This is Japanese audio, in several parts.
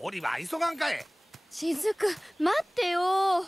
オリバー急がんかえしずく待ってよ。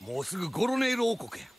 もうすぐゴロネール王国や。ん？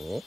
お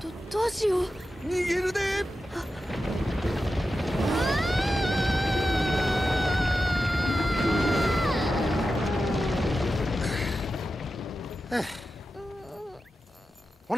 どどうしよう。逃げるで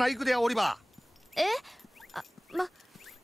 ほな行くでオリバえ？あま待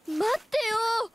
ってよ。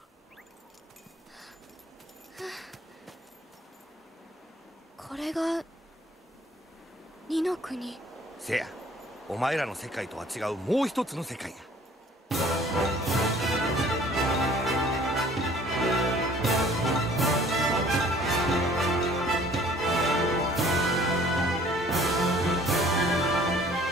これが二の国。ーせやお前らの世界とは違うもう一つの世界や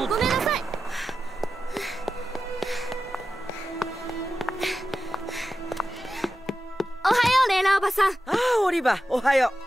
ごめんなさい。おはようレイラおばさん。ああオリバー。おはよう。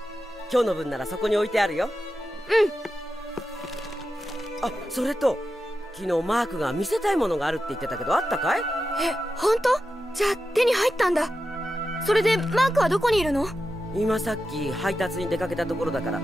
今日の分ならそこに置いてあるよ。うん。あそれと昨日マークが見せたいものがあるって言ってたけどあったかい？え本当？じゃあ手に入ったんだ。それでマークはどこにいるの？今さっき配達に出かけたところだから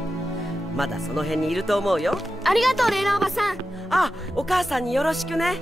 まだその辺にいると思うよ。ありがとうレイラおばさんうん。あお母さんによろしくね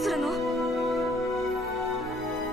するの？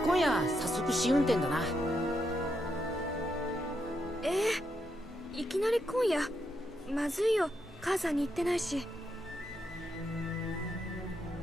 今夜早速試運転だな。えー、いきなり今夜？まずいよ。母さんに言ってないし。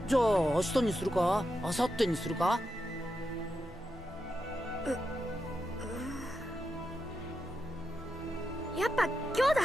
じゃあ明日にするか？明後日にするか？やっぱ今日だ。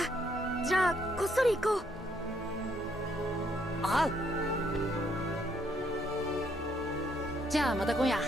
じゃあこっそり行こう。あうじゃあまた今夜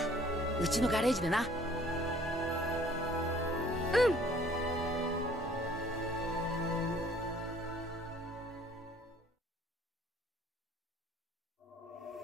うちのガレージでな。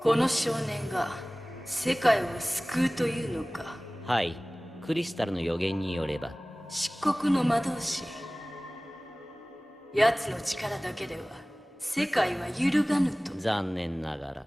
この少年が世界を救うというのか。はい。クリスタルの予言によれば。漆黒の魔導士。奴の力だけでは世界は揺るがぬと。残念ながら。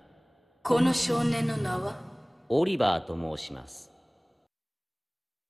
この少年の名は？オリバーと申します。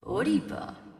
オリバー。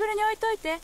ブルに置いといて。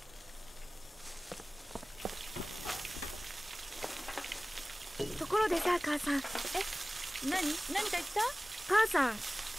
ところでさ母さん。何何か言った？母さん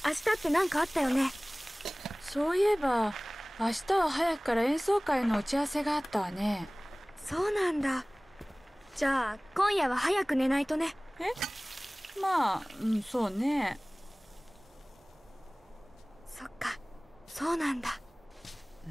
明日って何かあったよね。そういえば明日は早くから演奏会の打ち合わせがあったわね。そうなんだ。じゃあ今夜は早く寝ないとね。まあ、うん、そうね。そっかそうなんだ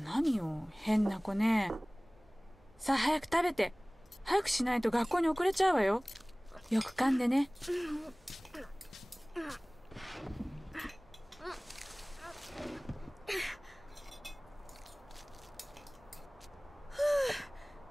何よ変な子ね。さあ早く食べて。早くしないと学校に遅れちゃうわよ。よく噛んでね。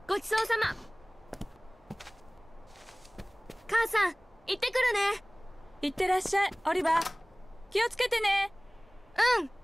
ごちそうさま。母さん行ってくるね。いってらっしゃい。オリバー気をつけてね。うん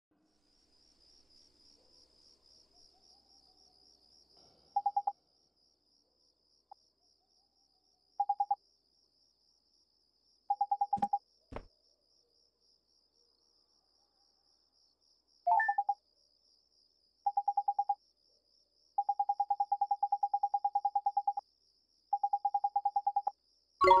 Thank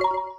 you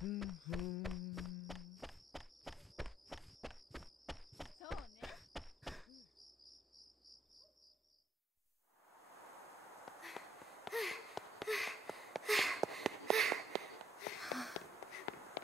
オ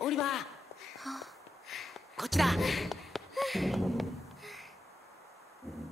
リバーこっちだ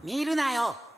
見るなよ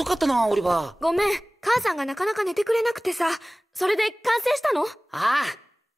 遅かったなオリバー。ごめん。母さんがなかなか寝てくれなくてさ。それで完成したの？うんああ。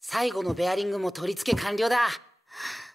最後のベアリングも取り付け完了だ。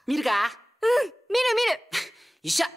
見るか？見る見る。よっしゃ。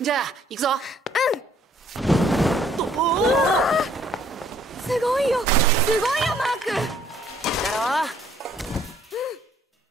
じゃあ行くぞ。うん。おおすごいよ。すごいよマーク。だろ？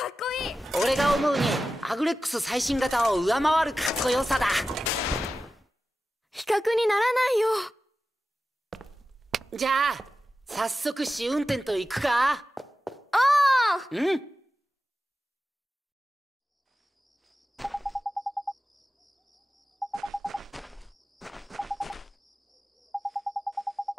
かっこいい。俺が思うにアグレックス最新型を上回るかっこよさだ比較にならないよ。じゃあ早速試運転と行くか？ああうん？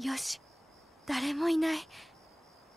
よし。誰もいない。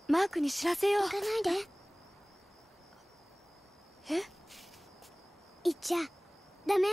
マークに知らせよう。行かないで。え？行っちゃダメ。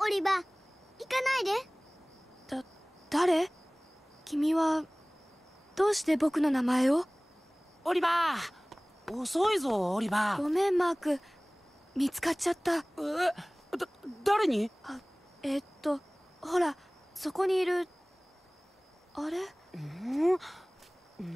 オリバー行かないで。だ誰？君はどうして僕の名前を？オリバー。遅いぞオリバー。ごめんマーク。見つかっちゃった。え？だ誰に？えっとほらそこにいるあれ？ん？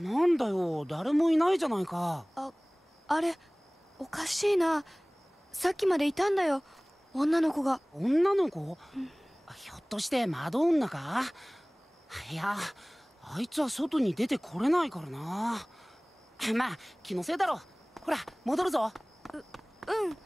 なんだよ。誰もいないじゃないか。あれおかしいな。さっきまでいたんだよ。女の子が。女の子？ひょっとして窓女か？いやあいつは外に出てこれないからな。まあ気のせいだろ。ほら戻るぞ。うん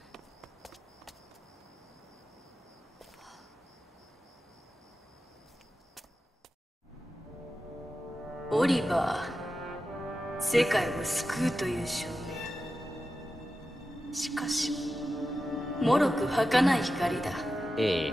オリバー世界を救うという少年しかしもろく儚い光だ。ええ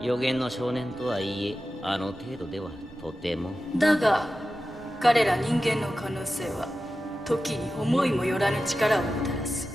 予言の少年とはいえあの程度ではとても。だが彼ら人間の可能性は時に思いもよらぬ力をもたらす。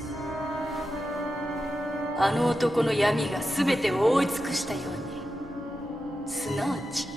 あの男の闇が全てを覆い尽くしたようにすなわち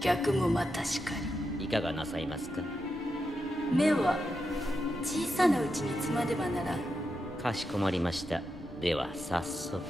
逆もまたしかり。いかがなさいますか？目は小さなうちにつまでばならん。かしこまりました。では早速。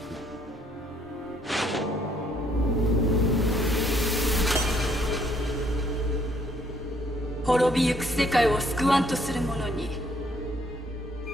滅びゆく世界を救わんとする者に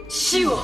死を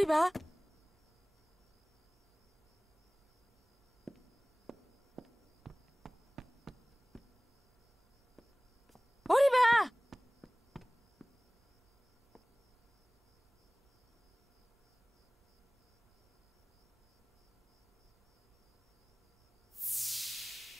リバーオリバー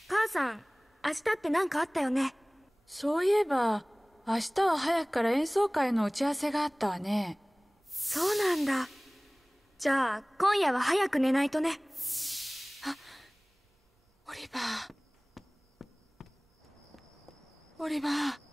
母さん明日って何かあったよね？そういえば明日は早くから演奏会の打ち合わせがあったわね。そうなんだじゃあ今夜は早く寝ないとね。あオリバー。オリバー。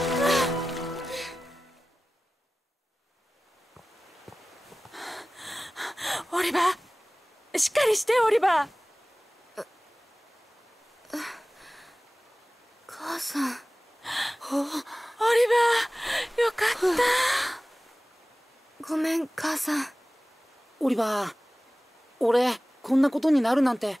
俺こんなことになるなんて。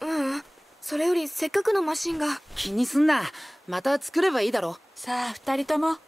ううんそれよりせっかくのマシンが。気にすんな。また作ればいいだろ。さあ二人とも今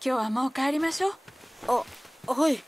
日はもう帰りましょう。あはい。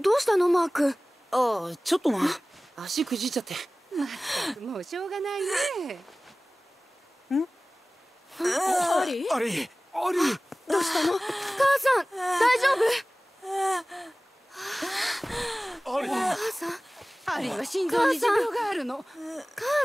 どうしたのマーク？ああちょっとな足くじっちゃって。もうしょうがないね。アリあれあれどうしたの？母さん大丈夫？あれ母さんアリーは心臓に持病があるの。母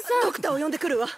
さん。ドクターを呼んでくるわ。母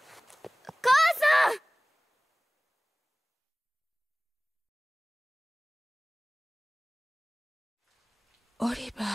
さん。オリバー。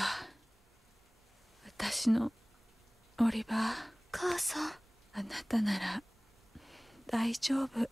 私のオリバー。母さん。あなたなら大丈夫。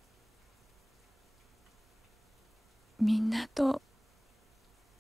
みんなと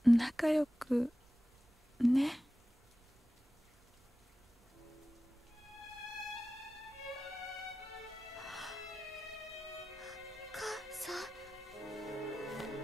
仲良くね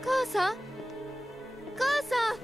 母さん？母さん。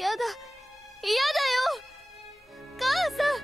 やだ。やだよ。母さん。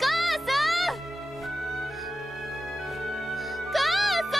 母さん。母さ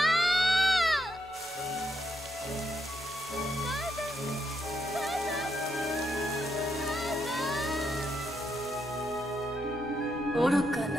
ん。愚かな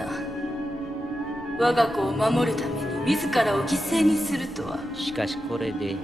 我が子を守るため。に自らを犠牲にするとは。しかしこれで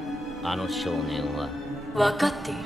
あの少年は分かっている。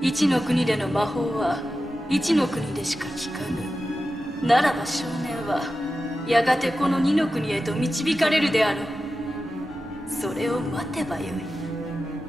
一の国での魔法は一の国でしか効かぬ。ならば少年はやがてこの二の国へと導かれるであろう。それを待てばよい。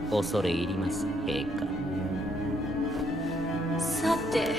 恐れ入ります陛下。さて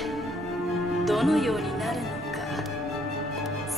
どのようになるのか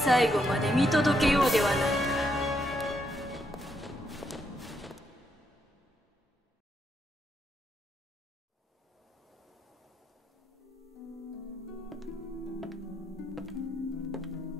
最後まで見届けようではないか。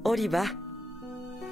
オリバー。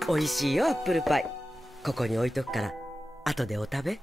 おいしいよアップルパイ。ここに置いとくから。後でお食べ。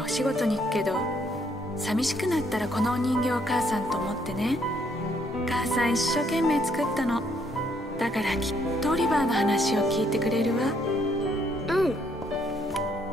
らお仕事に行くけど寂しくなったらこのお人形を母さんと思ってね。母さん一生懸命作ったの。だからきっとオリバーの話を聞いてくれるわ。うん。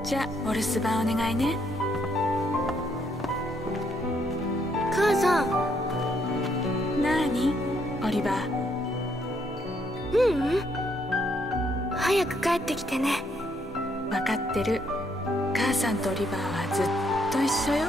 じゃあお留守番お願いね。母さん。なーに？オリバー。ううん。早く帰ってきてね。分かってる母さんとリバーはずっと一緒よ。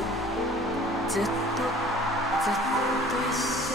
ずっとずっと一緒。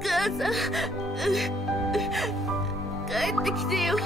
母さん帰ってきてよ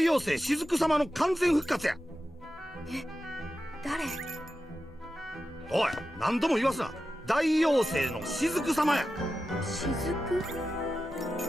大妖精雫様の完全復活や。誰？おい何度も言わすな。大妖精の雫様や。雫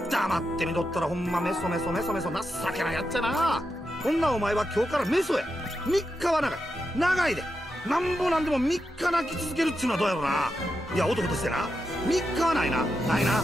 黙ってみとったらほんまメソメソメソメソ情けないやっちゃな。こんなお前は今日からメソや。3日は長い。長いで。なんぼなんでも3日泣き続けるっちゅうのはどうやろうな。いや男としてな。3日はないな。ないな。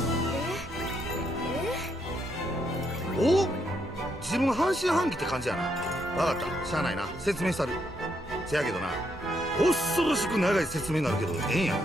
お自分半信半疑って感じやな。分かった。しゃあないな。説明したる。せやけどな。恐ろしく長い説明になるけどええんや。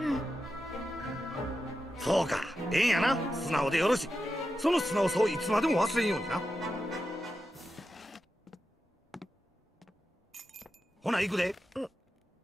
うん。そうか。ええんやな。素直でよろしい。その素直さをいつまでも忘れんようにな。ほな行くで。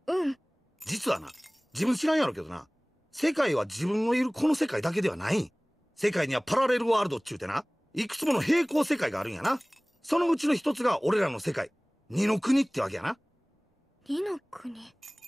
うん。実はな自分知らんやろけどな世界は自分のいるこの世界だけではない。ん世界にはパラレルワールドっちゅうてな。いくつもの平行世界があるんやな。そのうちの一つが俺らの世界。二の国ってわけやな。二の国？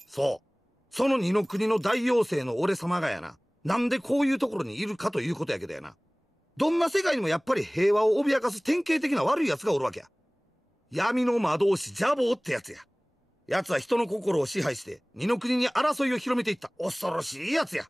そう。その二の国の大妖精の俺様がやな。なんでこういうところにいるかということやけどやな。どんな世界にもやっぱり平和を脅かす典型的な悪い奴がおるわけや。闇の魔導士ジャボーってやつや奴は人の心を支配して二の国に争いを広めていった。恐ろしい奴や。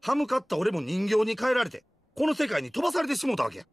歯向かった俺も人形に変えられてこの世界に飛ばされてしもたわけや。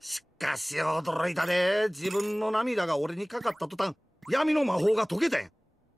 しかし驚いたで自分の涙が俺にかかった途端闇の魔法が解けたんや。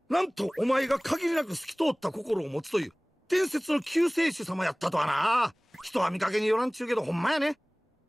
なんとお前が限りなく透き通った心を持つという伝説の救世主様やったとはな。人は見かけによらんちゅうけどほんまやね。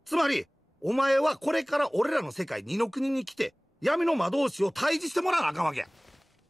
つまりお前はこれから俺らの世界二の国に来て闇の魔導士を退治してもらわなあかんわけや。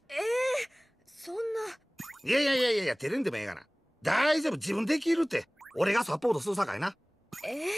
ええそんな。いやいやいやいやいや照れんでもええがな。大丈夫自分できるって。俺がサポートするさかいな。ええ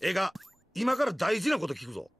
ええが今から大事なこと聞くぞ。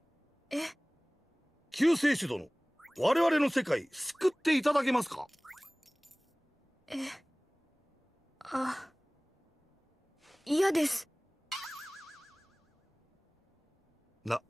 え？救世主殿我々の世界救っていただけますか？え？あ嫌ですな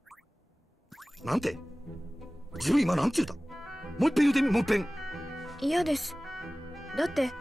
なんて？自分今なんて言うた？もう一遍言うてみもう一遍。嫌です。だって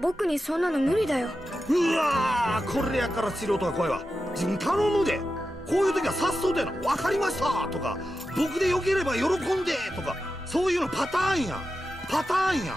僕にそんなの無理だよ。うわーこれやから素人が怖いわ。自分頼むで。こういう時はさっそうだよな「分かりました」とか「僕でよければ喜んで」とかそういうのパターンや。パターンや。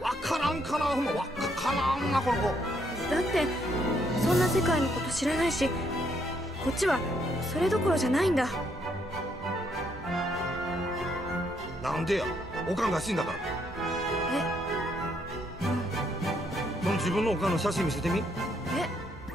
分からんかな。ほんま分からんなこの子。だってそんな世界のこと知らないしこっちはそれどころじゃないんだなんでや？おかんが死んだから。その自分のおかんの写真見せてみ。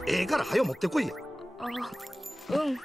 え？ええから早よ持ってこいや。あうん。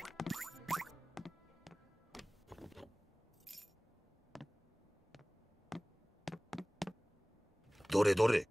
どれどれ。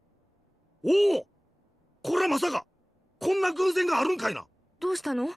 おお！これはまさか。こんな偶然があるんかいな。どうしたの？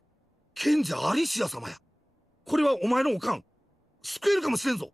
賢者アリシア様や。これはお前のおかん。救えるかもしれんぞ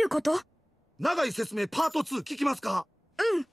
いうこと？長い説明パート2聞きますか？うん。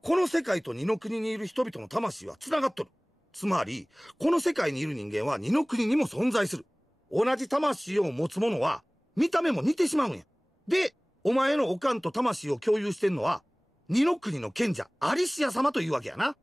この世界と二の国にいる人々の魂は繋がっとる。つまりこの世界にいる人間は二の国にも存在する。同じ魂を持つ者は見た目も似てしまうんや。でお前のおかんと魂を共有してんのは二の国の賢者アリシア様というわけやな。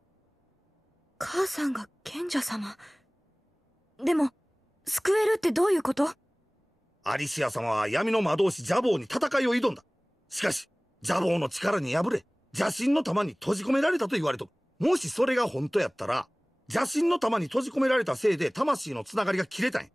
母さんが賢者様。でも救えるってどういうこと？アリシア様は闇の魔導士ジャボーに戦いを挑んだ。しかしジャボーの力に敗れ邪神の玉に閉じ込められたと言われとるもしそれが本当やったら邪神の玉に閉じ込められたせいで魂のつながりが切れたんや。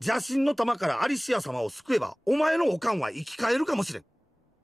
邪神の玉からアリシア様を救えばお前のおかんは生き返るかもしれん。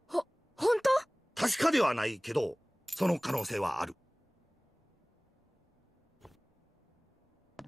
本確かではないけどその可能性はある。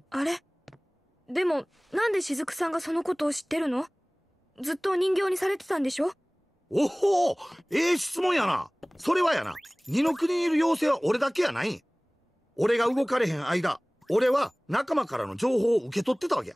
当あれ？でもなんで雫さんがそのことを知ってるの？ずっと人形にされてたんでしょ？おほええ質問やな。それはやな。二の国にいる妖精は俺だけやない。俺が動かれへん間俺は仲間からの情報を受け取ってたわけや。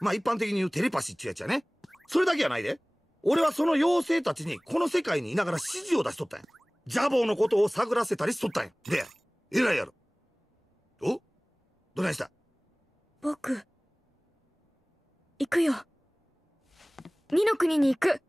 まあ一般的に言うテレパシーっちゅうやつやね。それだけやないで。俺はその妖精たちにこの世界にいながら指示を出しとったんや。ジャボーのことを探らせたりしとったんや。で偉いやろ。おどないした？僕行くよ。二の国に行く。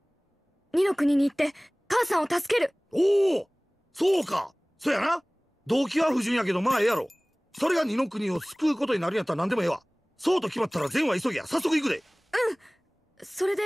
二の国に行って母さんを助ける。おおそうか。そやな。動機は不純やけどまあええやろ。それが二の国を救うことになるんやったら何でもええわ。そうと決まったら善は急ぎや。早速行くで。それで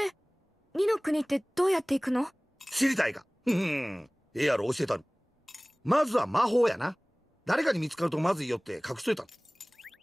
二の国ってどうやって行くの？知りたいか。うんええやろ教えたる。まずは魔法やな。誰かに見つかるとまずいよって隠しといた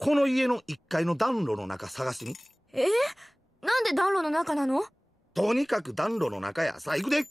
この家の1階の暖炉の中探してみえ、なんで暖炉の中なの？とにかく暖炉の中やさあ行くで。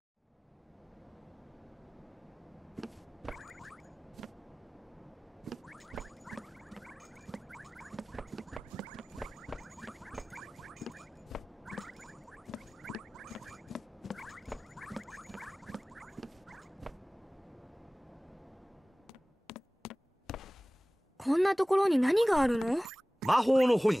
こんなところに何があるの？魔法の本や。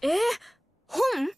えー、本？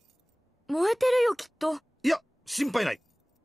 燃えてるよきっと。いや心配ない。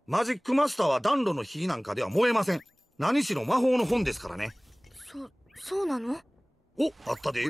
マジックマスターは暖炉の火なんかでは燃えません。何しろ魔法の本ですからね。そそうなの？おあったで。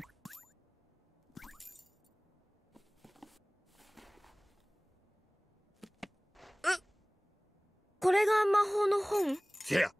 これが魔法の本？せや。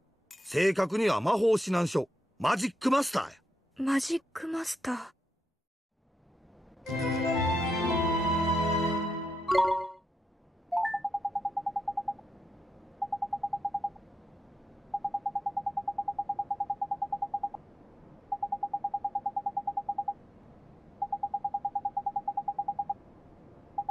正確には魔法指南書。マジックマスターやマジックマスター。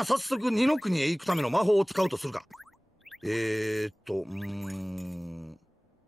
ほら早速二の国へ行くための魔法を使うとするかえー、っとうーん。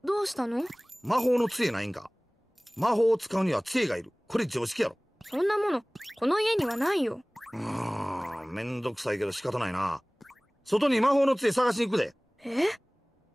どうしたの？魔法の杖ないんか？魔法を使うには杖がいる。これ常識やろ。そんなものこの家にはないよ。うーんめんどくさいけど仕方ないな。外に魔法の杖探しに行くで。え？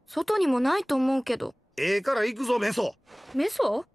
外にもないと思うけど。ええから行くぞメソ。メソ？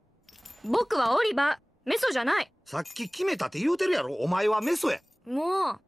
僕はオリバー。メソじゃない。さっき決めたって言うてるやろ。お前はメソや。もう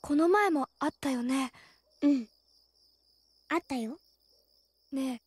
この前もあったよね？うん。あったよ。ねえ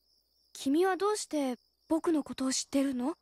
君はどうして僕のことを知ってるの？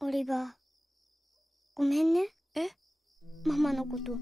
オリバーごめんね。え？ママのこと。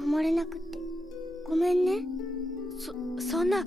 守れなくて。ごめんね。そそんな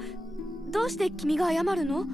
どうして君が謝るの？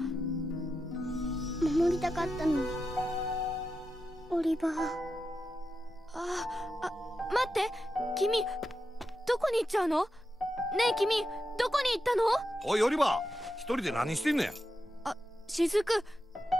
守りたかったのに。オリバーああ待って君どこに行っちゃうの？ねえ君どこに行ったの？おいオリバー。一人で何してんのや雫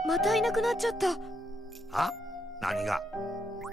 またいなくなっちゃった。あ？何が？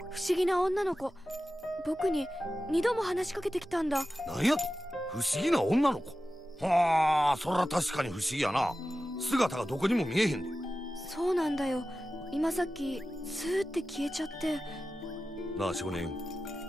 不思議な女の子。僕に二度も話しかけてきたんだ。何やと？不思議な女の子。はあそら確かに不思議やな。姿がどこにも見えへんで。そうなんだよ。今さっきスーって消えちゃって。なあ少年。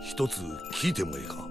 一つ聞いてもええか？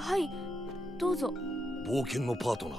はいどうぞ。冒険のパートナー。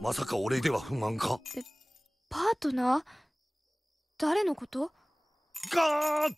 まさか俺では不満か？パートナー？誰のこと？ガー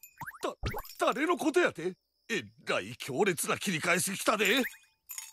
だ誰のことやて？えらい強烈な切り返し来たで。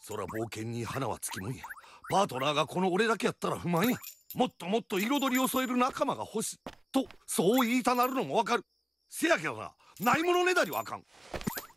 そら冒険に花はつきもんや。パートナーがこの俺だけやったら不満や。もっともっと彩りを添える仲間が欲しい。とそう言いたなるのもわかる。せやけどなないものねだりはあかん。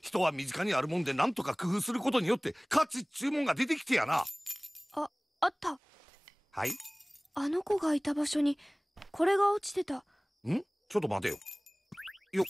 人は身近にあるもんで何とか工夫することによって価値っちゅうもんが出てきてやな。ああった。はい？あの子がいた場所にこれが落ちてた。ん？ちょっと待てよ。よ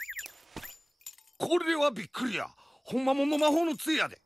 これはびっくりや。ほんまもんの魔法の杖やで。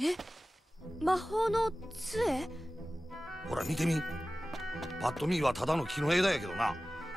え？魔法の杖？ほら見てみパッと見はただの木の枝やけどな。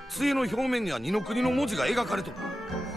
杖の表面には二の国の文字が描かれとる。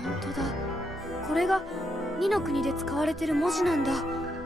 本当だこれが二の国で使われてる文字なんだ。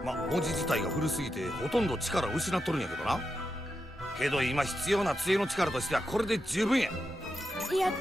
ま文字自体が古すぎてほとんど力を失っとるんやけどな。けど今必要な杖の力としてはこれで十分や。やっ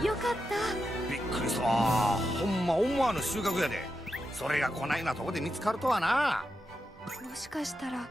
た。よかった。びっくりした。わほんま思わぬ収穫やで。それがこないなとこで見つかるとはな。もしかしたら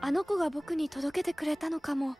あの子が僕に届けてくれたのかも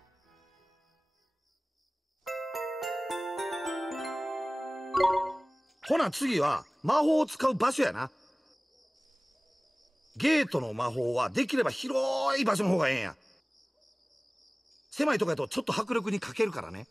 ほな次は魔法を使う場所やな。ゲートの魔法はできれば広い場所の方がええんや。狭いとこやとちょっと迫力に欠けるからね。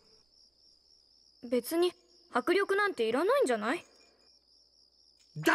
別に迫力なんていらないんじゃない？だ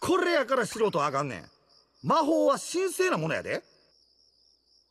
これやから素人はあかんねん。魔法は神聖なものやで。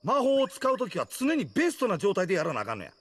魔法を使う時は常にベストな状態でやらなあかんねや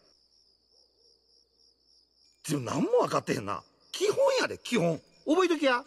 でも何も分かってへんな基本やで基本。覚えときや。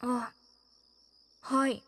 あはい。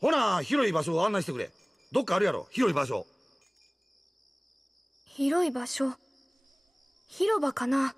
ほな広い場所を案内してくれ。どっかあるやろ。広い場所。広い場所。広場かな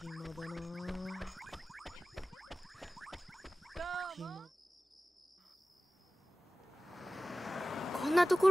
暇だな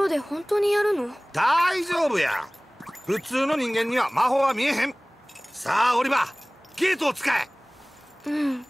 で本当にやるの？大丈夫や。普通の人間には魔法は見えへん。さあオリバーゲートを使え。うん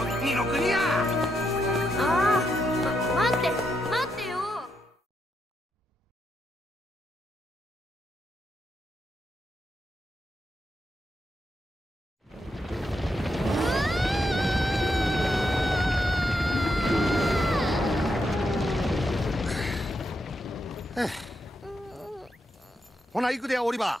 ほな行くでやオリバ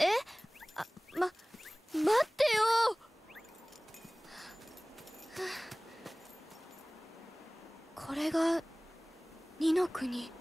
え？あま待ってよ。これが二の国。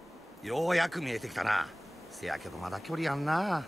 ーようやく見えてきたな。せやけどまだ距離あんな。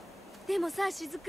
でもさ雫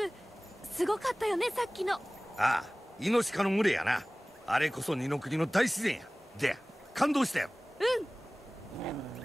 すごかったよねさっきの。ああイノシカの群れやな。あれこそ二の国の大自然や。で感動したよ。うん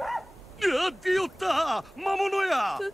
やってよった。魔物や。どう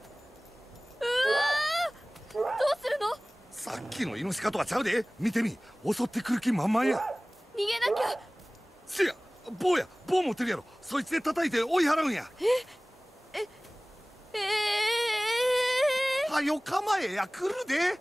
するの？さっきのイノシカとはちゃうで。見てみ。襲ってくる気満々や。逃げなきゃ。せや棒や。棒持ってるやろ。そいつで叩いて追い払うんや。ええはよ構えや来るで。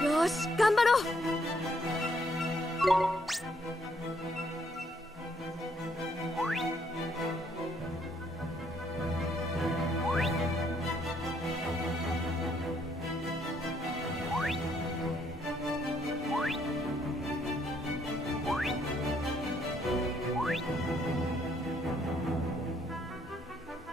ー、よーし頑張ろう Thank you.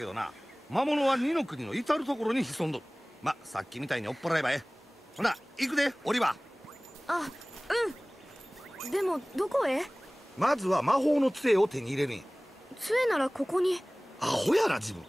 けどな魔物は二の国の至る所に潜んどる。まさっきみたいに追っ払えばええ。ほな行くでオリバーあうん。でもどこへ？まずは魔法の杖を手に入れるんや。杖ならここに。アホやな自分。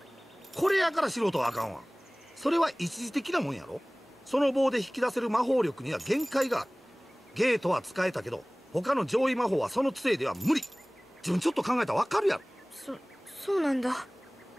これやから素人はあかんわ。それは一時的なもんやろ。その棒で引き出せる魔法力には限界がある。ゲートは使えたけど他の上位魔法はその杖では無理。自分ちょっと考えたらわかるやろ。そそうなんだ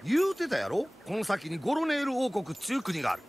言うてたやろ？この先にゴロネール王国っちゅう国がある。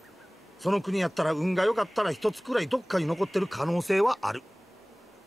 その国やったら運が良かったら一つくらいどっかに残ってる可能性はある。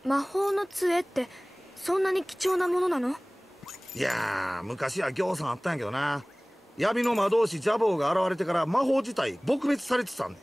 魔法の杖ってそんなに貴重なものなの？いやー昔はぎょうさんあったんやけどな。闇の魔導士ジャボーが現れてから魔法自体撲滅されてたんねん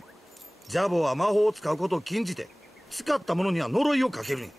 ジャボーは魔法を使うことを禁じて使った者には呪いをかけるねん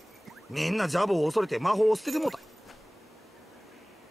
みんなジャボーを恐れて魔法を捨ててもうた。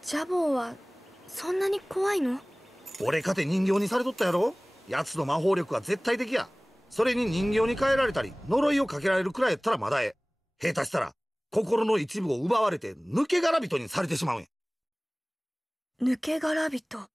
ジャボーはそんなに怖いの？俺かて人形にされとったやろ？奴の魔法力は絶対的や。それに人形に変えられたり呪いをかけられるくらいやったらまだええ。下手したら心の一部を奪われて抜け殻人にされてしまうんや。抜け殻人？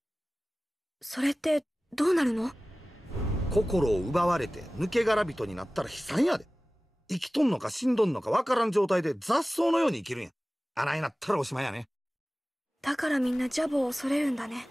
それってどうなるの？心を奪われて抜け殻人になったら悲惨やで。生きとんのか死んどんのかわからん状態で雑草のように生きるんや。あないなったらおしまいやねだからみんなジャボーを恐れるんだね。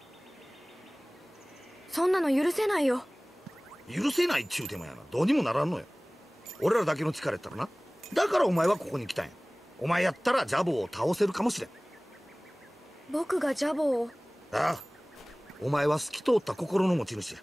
そんなの許せないよ。許せないっちゅうてもやな。どうにもならんのよ。俺らだけの力やったらな。だからお前はここに来たんや。お前やったらジャボーを倒せるかもしれん。僕がジャボーを。ああ。お前は透き通った心の持ち主や。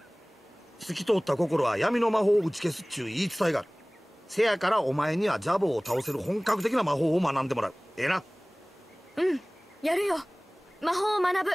透き通った心は闇の魔法を打ち消すっちゅう言い伝えがある。せやからお前にはジャボーを倒せる本格的な魔法を学んでもらう。ええな。うん。やるよ魔法を学ぶ。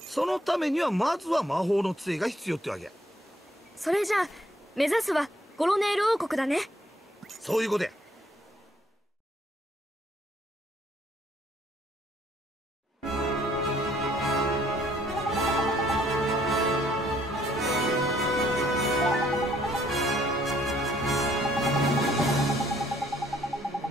そのためにはまずは魔法の杖が必要ってわけ。それじゃあ目指すはゴロネール王国だね。そういうことや。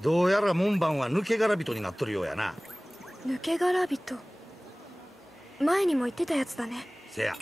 どうやら門番は抜け殻人になっとるようやな。抜け殻人前にも言ってたやつだね。せや。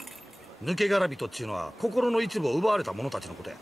抜け殻人っちゅうのは心の一部を奪われた者たちのことや。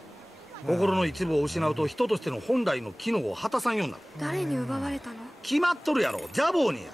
心の一部を失うと人としての本来の機能を果たさんようになる。誰に奪われたの？決まっとるやろ。ジャボーにや。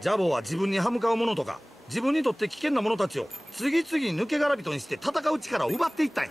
ジャボーは自分に歯向かう者とか自分にとって危険な者たちを次々に抜け殻人にして戦う力を奪っていったんや。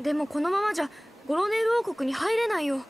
でもこのままじゃゴロネール王国に入れないよ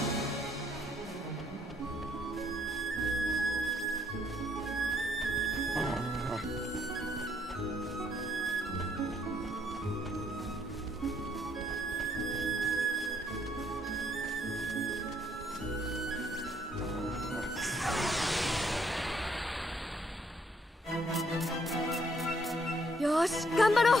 し頑張ろう。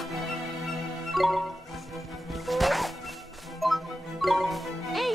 え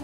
い。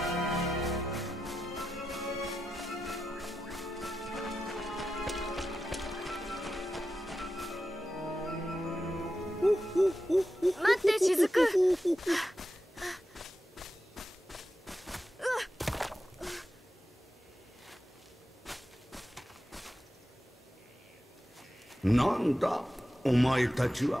なんだお前たちは。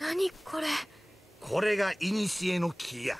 何これ。これが古の木や。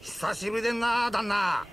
久しぶりでんな。旦那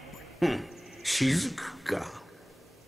雫か。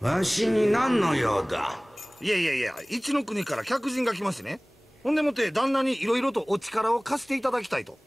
わしに何の用だ？いやいやいや一の国から客人が来ましてね。ほんでもって旦那にいろいろとお力を貸していただきたいと。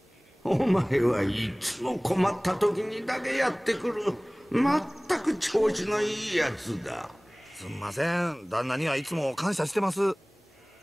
お前はいつも困った時にだけやってくるまったく調子のいいやつだ。すんません。旦那にはいつも感謝してます。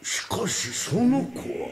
しかしその子は？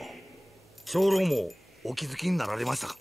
長老もお気づきになられましたか？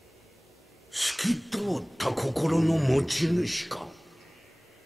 透き通った心の持ち主か。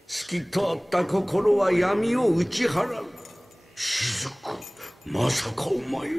透き通った心は闇を打ち払う。雫まさかお前。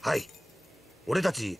はい。俺たち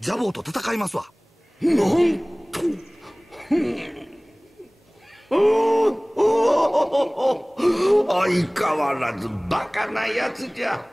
ジャボーと戦いますわ。なんと？相変わらずバカなやつじゃ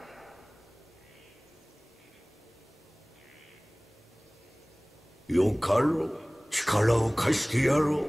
よかろう力を貸してやろう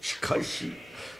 しかし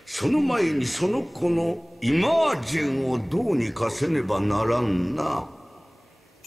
その前にその子のイマージェンをどうにかせねばならん。な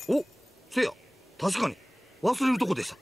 おせや確かに忘れるとこでした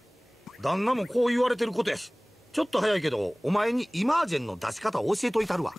旦那もこう言われてることやしちょっと早いけどお前にイマージェンの出し方を教えといたるわ。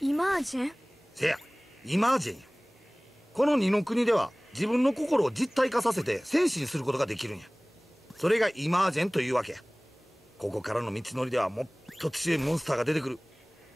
イマージェン？せやイマージェンや。この二の国では自分の心を実体化させて戦士にすることができるんや。それがイマージェンというわけや。ここからの道のりではもっと強いモンスターが出てくる。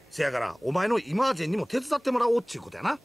せやからお前のイマージェンにも手伝ってもらおうっちゅうことやな。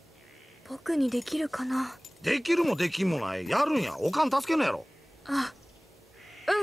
僕にできるかな？できるもできんもない。やるんや。おかん助けんのやろ。あ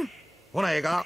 うん。ほなええか？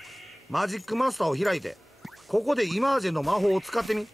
マジックマスターを開いてここでイマージェンの魔法を使ってみ。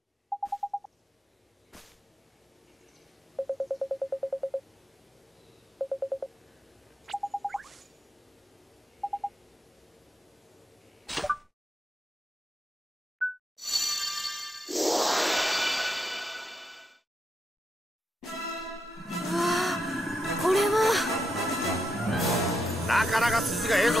なかなか筋がええぞ。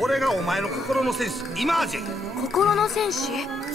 これがお前の心の戦士イマージェン。心の戦士？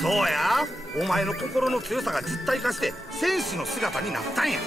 そうや。お前の心の強さが実体化して戦士の姿になったんや。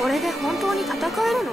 これで本当に戦えるの？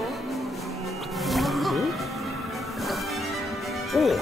おうん？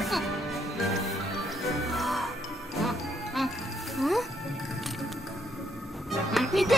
見て。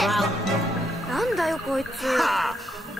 なんだよこいつ。はあ。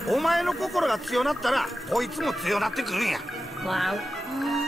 お前の心が強なったらこいつも強なってくるんや Wow.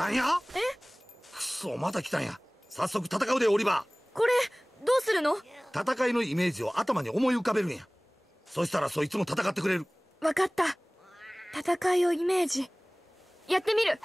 なんや？え？くそまた来たんや。早速戦うでオリバこれどうするの？ー戦いのイメージを頭に思い浮かべるんや。そしたらそいつも戦ってくれる。わかった。戦いをイメージ。やってみる。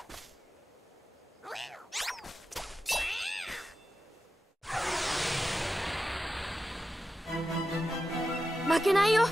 負けないよ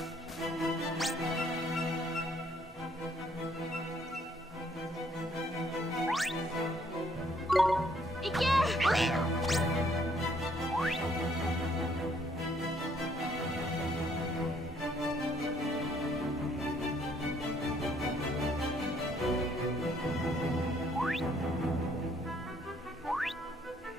いけ。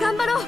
頑張ろう。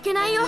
けないよ。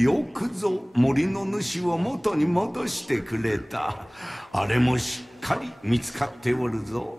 よくぞ森の主を元に戻してくれた。あれもしっかり見つかっておるぞ。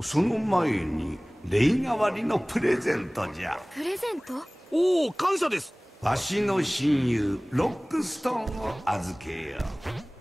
その前に礼代わりのプレゼントじゃ。プレゼント？おお感謝です。わしの親友ロックストーンを預けよ。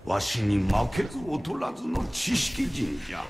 うわしに負けず劣らずの知識人じゃ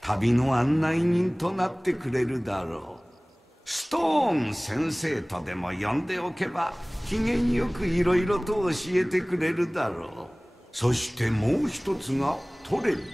旅の案内人となってくれるだろう。ストーン先生とでも呼んでおけば機嫌よくいろいろと教えてくれるだろう。そしてもう一つがトレビン。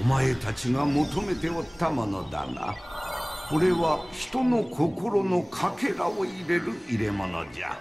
お前たちが求めておったものだな。これは人の心のかけらを入れる入れ物じゃ。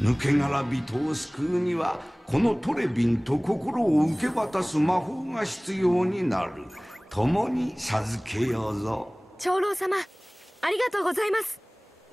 抜け殻人を救うにはこのトレビンと心を受け渡す魔法が必要になる。共に授けようぞ。長老様ありがとうございます。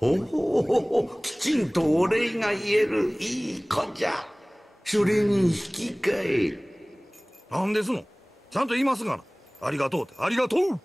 おおきちんとお礼が言えるいい子じゃ。それに引き換え。なんですの？ちゃんと言いますがな。ありがとうって。ありがとう。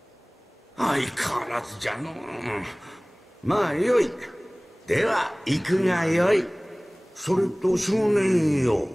相変わらずじゃのまあよい。では行くがよい。それと少年よ。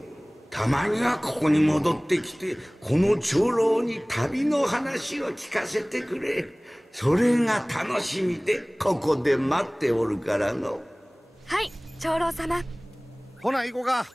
たまにはここに戻ってきてこの長老に旅の話を聞かせてくれそれが楽しみでここで待っておるからの。はい長老様。ほな行こうか。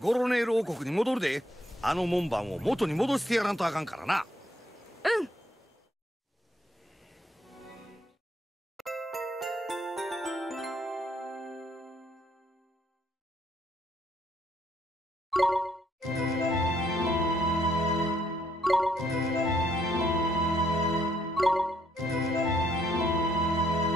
ゴロネール王国に戻るで。あの門番を元に戻してやらんとあかんからな。うん